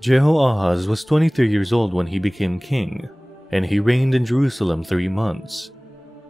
Jehoahaz was 23 years old when he became king, and he reigned in Jerusalem three months.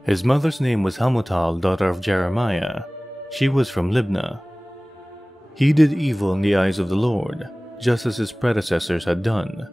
His mother's name was Hamutal, daughter of Jeremiah. She was from Libnah. He did evil in the eyes of the Lord, just as his predecessors had done.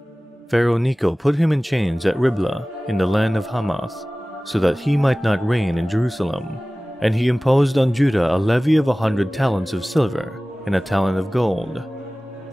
Pharaoh Necho put him in chains at Riblah in the land of Hamath, so that he might not reign in Jerusalem. And he imposed on Judah a levy of a hundred talents of silver and a talent of gold.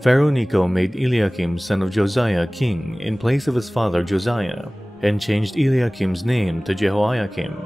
Pharaoh Necho made Eliakim son of Josiah king in place of his father Josiah, and changed Eliakim's name to Jehoiakim.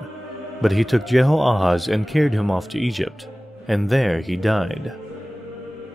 But he took Jehoahaz and carried him off to Egypt, and there he died.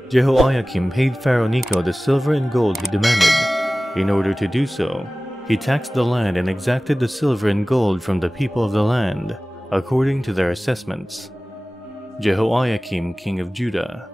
Jehoiakim paid Pharaoh Necho the silver and gold he demanded. In order to do so, he taxed the land and exacted the silver and gold from the people of the land, according to their assessments. Jehoiakim, king of Judah.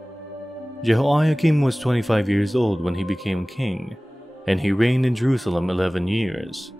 Jehoiakim was 25 years old when he became king, and he reigned in Jerusalem 11 years.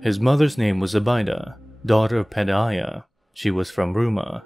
His mother's name was Zebidah, daughter of Pedaiah. She was from Rumah.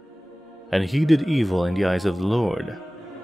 And he did evil in the eyes of the Lord,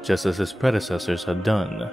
just as his predecessors had done.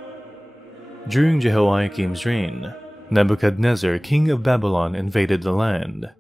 During Jehoiakim's reign, Nebuchadnezzar, king of Babylon, invaded the land,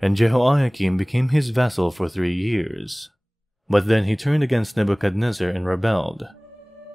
and Jehoiakim became his vassal for three years. But then he turned against Nebuchadnezzar and rebelled.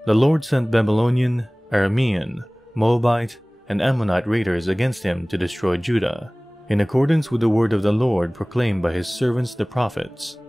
The Lord sent Babylonian, Aramean, Moabite, and Ammonite raiders against him to destroy Judah, in accordance with the word of the Lord proclaimed by his servants the prophets.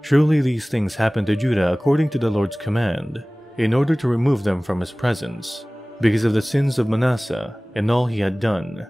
Truly these things happened to Judah according to the Lord's command, in order to remove them from his presence, because of the sins of Manasseh and all he had done,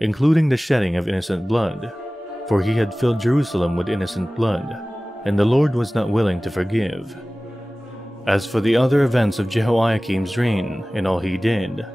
including the shedding of innocent blood, for he had filled Jerusalem with innocent blood, and the Lord was not willing to forgive. As for the other events of Jehoiakim's reign and all he did,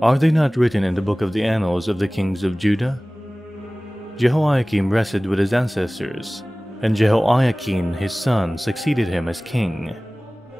are they not written in the book of the annals of the kings of Judah? Jehoiakim rested with his ancestors, and Jehoiachin his son succeeded him as king.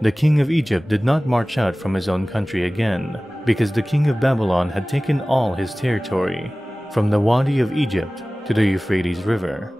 The king of Egypt did not march out from his own country again, because the king of Babylon had taken all his territory, from the Wadi of Egypt to the Euphrates River.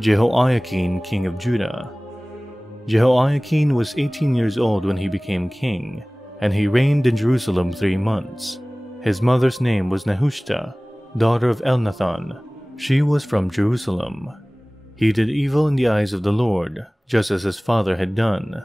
Jehoiachin, king of Judah. Jehoiachin was 18 years old when he became king, and he reigned in Jerusalem three months. His mother's name was Nehushta, daughter of Elnathan. She was from Jerusalem. He did evil in the eyes of the Lord, just as his father had done.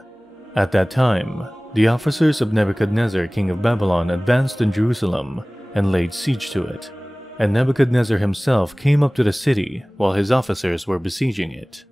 At that time, the officers of Nebuchadnezzar, king of Babylon, advanced in Jerusalem and laid siege to it. And Nebuchadnezzar himself came up to the city while his officers were besieging it.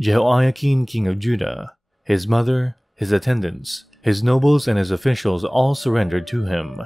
Jehoiachin, king of Judah, his mother, his attendants, his nobles, and his officials all surrendered to him.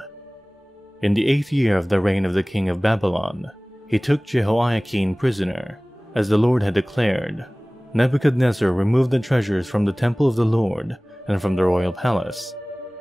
In the eighth year of the reign of the king of Babylon, he took Jehoiachin prisoner, as the Lord had declared. Nebuchadnezzar removed the treasures from the temple of the Lord and from the royal palace,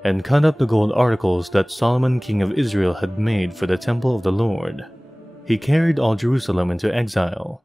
and cut up the gold articles that Solomon king of Israel had made for the temple of the Lord. He carried all Jerusalem into exile,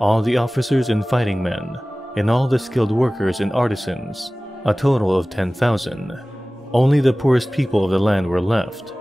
all the officers and fighting men, and all the skilled workers and artisans, a total of 10,000. Only the poorest people of the land were left.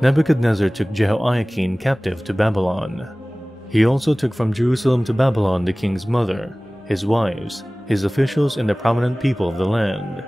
Nebuchadnezzar took Jehoiachin captive to Babylon. He also took from Jerusalem to Babylon the king's mother, his wives, his officials, and the prominent people of the land.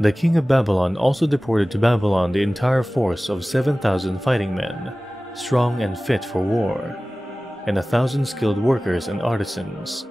The king of Babylon also deported to Babylon the entire force of 7,000 fighting men, strong and fit for war, and a thousand skilled workers and artisans.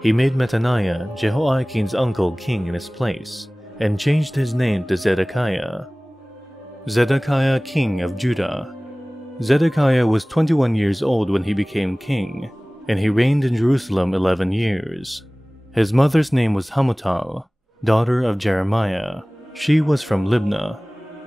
He made Mattaniah, Jehoiachin's uncle, king in his place, and changed his name to Zedekiah. Zedekiah, king of Judah. Zedekiah was 21 years old when he became king, and he reigned in Jerusalem 11 years. His mother's name was Hamutal, daughter of Jeremiah. She was from Libnah.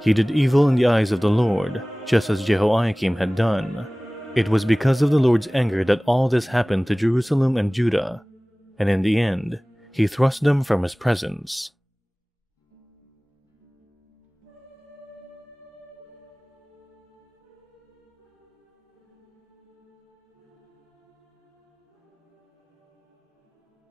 He did evil in the eyes of the Lord, just as Jehoiakim had done. It was because of the Lord's anger that all this happened to Jerusalem and Judah, and in the end, he thrust them from his presence.